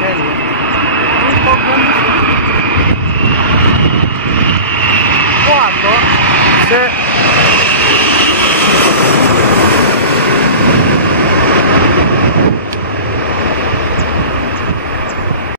serio. Un poco cuando se